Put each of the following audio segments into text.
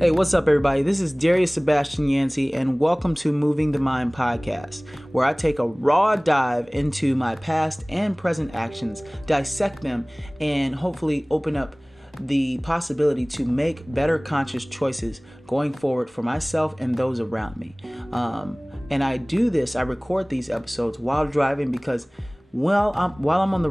Hey, what's up, everybody? This is Darius Sebastian Yancey, and welcome to Moving the Mind podcast, where I take a raw dive into my past and present actions, dissect them, and hopefully open up the possibility to make better conscious choices going forward for myself and those around me. Um, and I do this, I record these episodes while driving because well, I'm, while I'm on the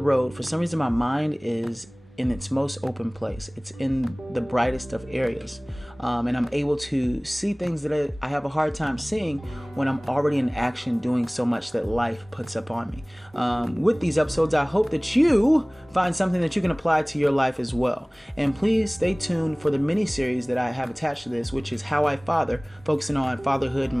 road, for some reason my mind is in its most open place. It's in the brightest of areas. Um, and I'm able to see things that I, I, have a hard time seeing when I'm already in action doing so much that life puts up on me. Um, with these episodes, I hope that you find something that you can apply to your life as well. And please stay tuned for the mini series that I have attached to this, which is How I Father, focusing on fatherhood and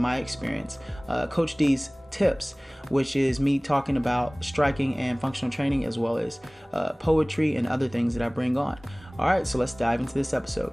my experience. Uh, Coach D's tips, which is me talking about striking and functional training as well as uh, poetry and other things that I bring on. All right, so let's dive into this episode.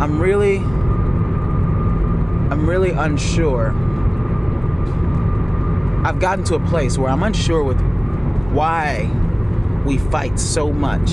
I'm really I'm really unsure. I've gotten to a place where I'm unsure with why we fight so much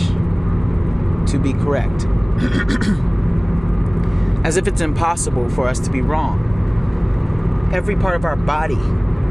to be correct. As if it's impossible for us to be wrong. Every part of our body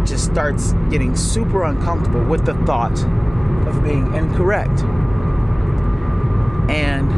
just starts getting super uncomfortable with the thought of being incorrect. And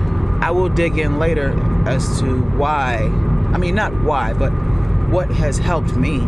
I will dig in later as to why, I mean, not why, but what has helped me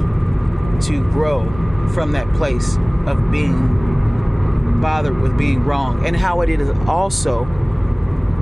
to grow from that place of being bothered with being wrong and how it is also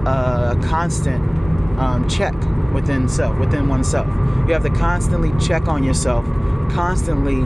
a constant um, check within self, within oneself. You have to constantly check on yourself, constantly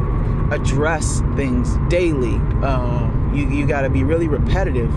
address things daily. Um, you you got to be really repetitive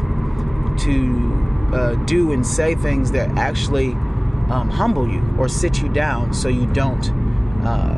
to uh, do and say things that actually um, humble you or sit you down, so you don't, uh,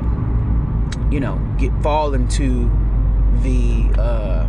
you know, get fall into the uh,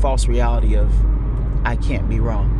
false reality of I can't be wrong.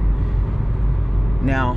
Now,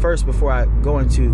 first, before I go into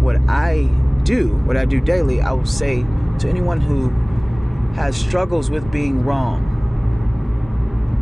what I do, what I do daily, I will say to anyone who has struggles with being wrong,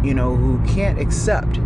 you know, who can't accept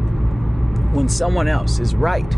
when someone else is right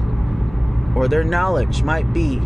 or their knowledge might be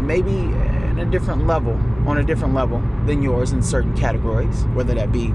maybe in a different level, on a different level than yours in certain categories, whether that be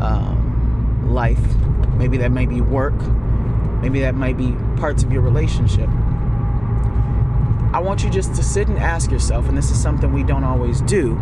um, life, maybe that may be work, maybe that might be parts of your relationship. I want you just to sit and ask yourself, and this is something we don't always do,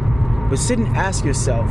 but sit and ask yourself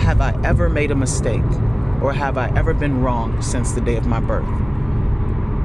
Have I ever made a mistake? Or have I ever been wrong since the day of my birth?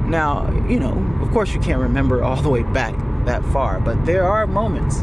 Now, you know, of course, you can't remember all the way back that far, but there are moments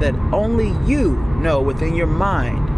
that only you know within your mind,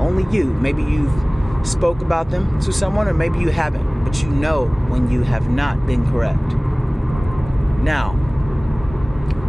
only you, maybe you've spoke about them to someone or maybe you haven't, but you know when you have not been correct. Now,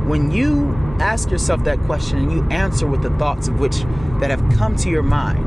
when you ask yourself that question and you answer with the thoughts of which that have come to your mind,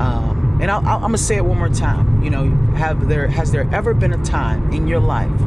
um, and i am gonna say it one more time. You know, have there has there ever been a time in your life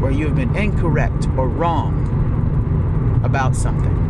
where you have been incorrect or wrong about something?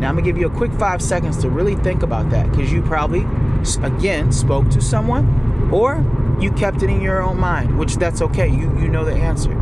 Now I'm gonna give you a quick five seconds to really think about that because you probably, again, spoke to someone or you kept it in your own mind, which that's okay. You you know the answer.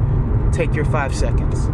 Take your five seconds.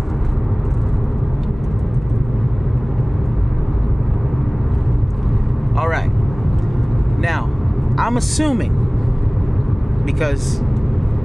All right. Now, I'm assuming because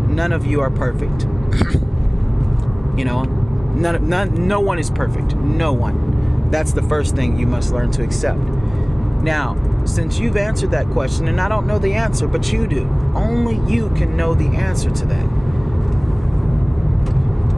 none of you are perfect. you know, none, none, no one is perfect. No one. That's the first thing you must learn to accept. Now, since you've answered that question, and I don't know the answer, but you do, only you can know the answer to that.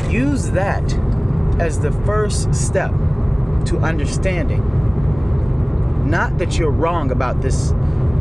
Use that as the first step to understanding not that you're wrong about this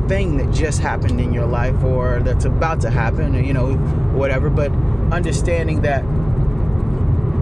thing that just happened in your life or that's about to happen or, you know, whatever, but understanding that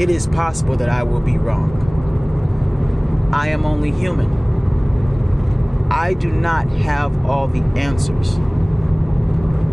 it is possible that I will be wrong. I am only human. I do not have all the answers.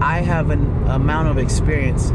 I have an amount of experience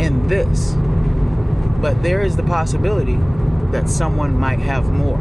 in this, but there is the possibility that someone might have more.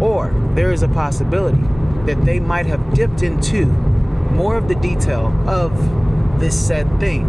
Or there is a possibility that they might have dipped into more of the detail of this said thing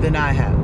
than I have.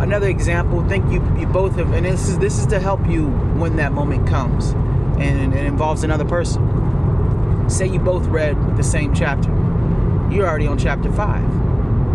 Another example, think you you both have, and this is this is to help you when that moment comes, and it involves another person. Say you both read the same chapter. You're already on chapter five.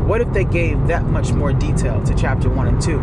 What if they gave that much more detail to chapter one and two?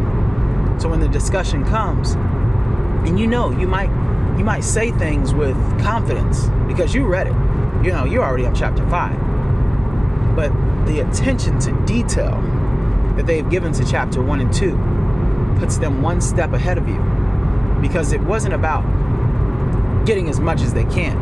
So when the discussion comes, and you know you might you might say things with confidence because you read it. You know, you're already on chapter five. But the attention to detail that they've given to chapter one and two puts them one step ahead of you because it wasn't about getting as much as they can.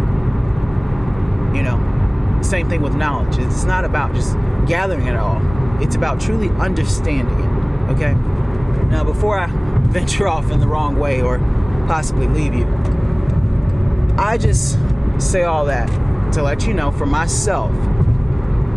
You know, same thing with knowledge. It's not about just gathering it all, it's about truly understanding it. Okay? Now, before I venture off in the wrong way or possibly leave you, I just say all that to let you know for myself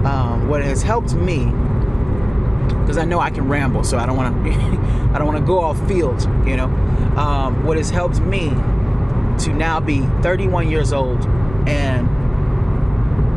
um, what has helped me because I know I can ramble, so I don't want to I don't want to go off field, you know. Um, what has helped me to now be 31 years old and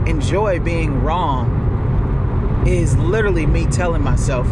enjoy being wrong is literally me telling myself,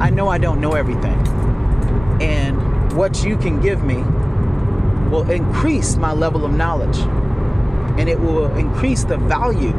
I know I don't know everything, and what you can give me will increase my level of knowledge, and it will increase the value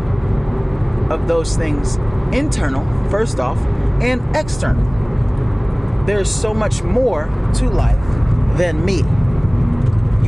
of those things internal, first off, and external. There's so much more to life than me.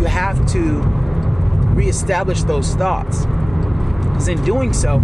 You have to reestablish those thoughts. Because in doing so,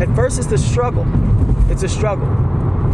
at first it's a struggle. It's a struggle.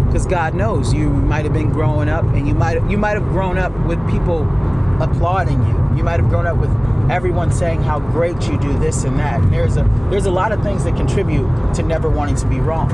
Because God knows you might have been growing up and you might you might have grown up with people applauding you. You might have grown up with everyone saying how great you do this and that. And there's a there's a lot of things that contribute to never wanting to be wrong.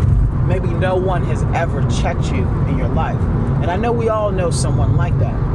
Maybe no one has ever checked you in your life. And I know we all know someone like that.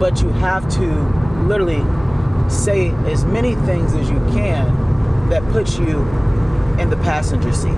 But you have to literally say as many things as you can that puts you in the passenger seat.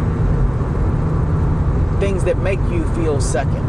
Things that make you feel second.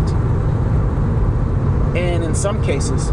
And in some cases,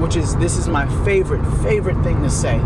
which is this is my favorite, favorite thing to say,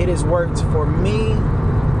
it has worked for me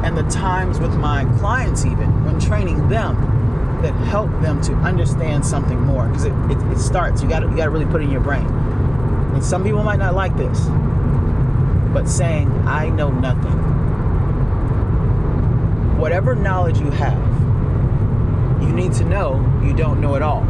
and the times with my clients even when training them that help them to understand something more because it, it, it, starts you got you got to really put it in your brain and some people might not like this but saying i know nothing. Whatever knowledge you have you need to know you don't know it all.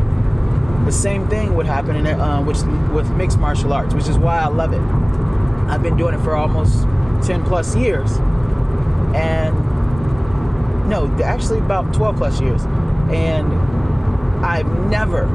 The same thing would happen in uh, which with mixed martial arts which is why i love it. I've been doing it for almost 10 plus years. And no, actually about 12 plus years. And I've never,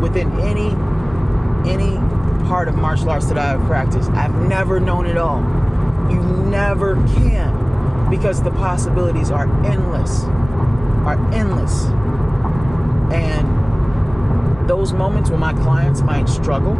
within any any part of martial arts that I've practiced, I've never known it all. You never can because the possibilities are endless, are endless. And those moments when my clients might struggle,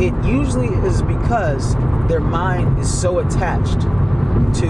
it usually is because their mind is so attached to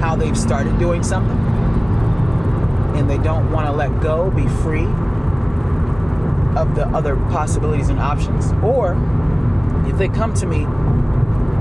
how they've started doing something and they don't want to let go, be free of the other possibilities and options. Or if they come to me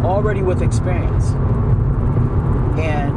already with experience and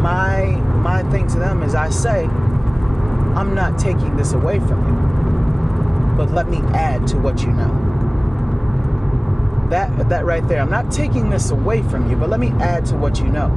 my my thing to them is I say I'm not taking this away from you but let me add to what you know that that right there I'm not taking this away from you but let me add to what you know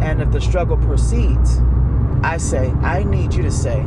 and if the struggle proceeds, I say, I need you to say,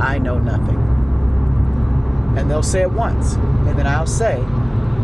I know nothing. And they'll say it once. And then I'll say,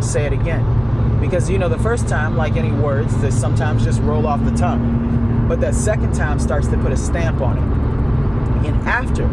say it again. Because, you know, the first time, like any words, they sometimes just roll off the tongue. But that second time starts to put a stamp on it. And after,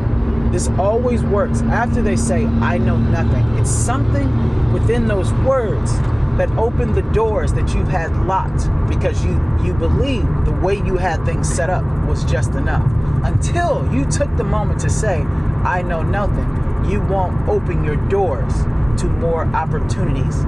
this always works. After they say, I know nothing, it's something within those words that opened the doors that you've had locked because you you believe the way you had things set up was just enough until you took the moment to say i know nothing you won't open your doors to more opportunities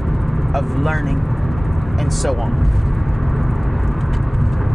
of learning and so on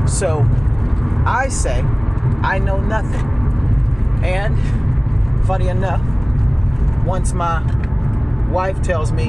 so i say i know nothing and funny enough once my wife tells me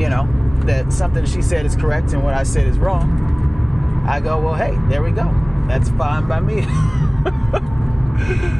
you know that something she said is correct and what I said is wrong, I go, well, hey, there we go. That's fine by me.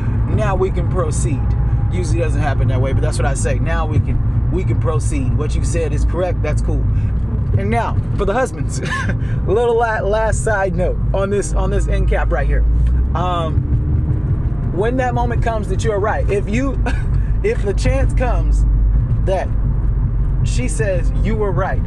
now we can proceed. Usually doesn't happen that way, but that's what I say. Now we can we can proceed. What you said is correct. That's cool. And now for the husbands, little last side note on this on this end cap right here. Um, when that moment comes that you're right, if you if the chance comes that she says you were right,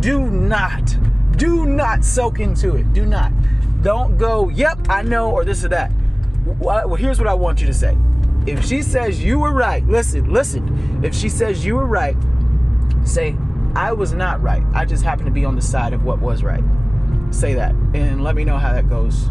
do not do not soak into it. Do not. Don't go, yep, I know, or this or that. Well, here's what I want you to say. If she says you were right, listen, listen. If she says you were right, say, I was not right. I just happened to be on the side of what was right. Say that and let me know how that goes.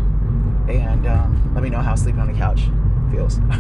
And um, let me know how sleeping on the couch feels.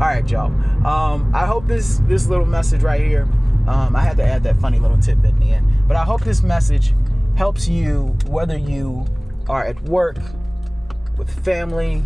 All right, y'all. Um, I hope this this little message right here. Um, I had to add that funny little tidbit in the end, but I hope this message helps you whether you are at work, with family,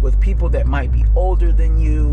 with people that might be older than you,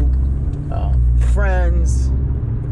um, friends,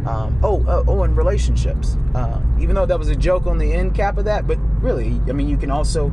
um, oh, uh, oh, and relationships. Uh, even though that was a joke on the end cap of that, but really, I mean, you can also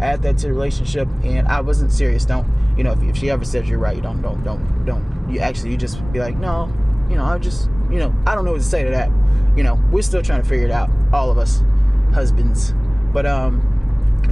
add that to the relationship. And I wasn't serious. Don't, you know, if, if she ever says you're right, you don't, don't, don't, don't. You actually, you just be like, no, you know, I just, you know, I don't know what to say to that. You know, we're still trying to figure it out, all of us, husbands. But um,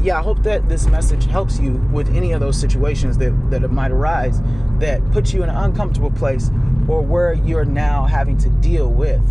yeah, I hope that this message helps you with any of those situations that, that might arise that put you in an uncomfortable place or where you're now having to deal with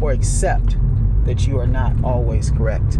or accept that you are not always correct.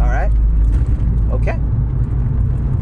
All right? Okay.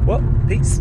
Well, peace.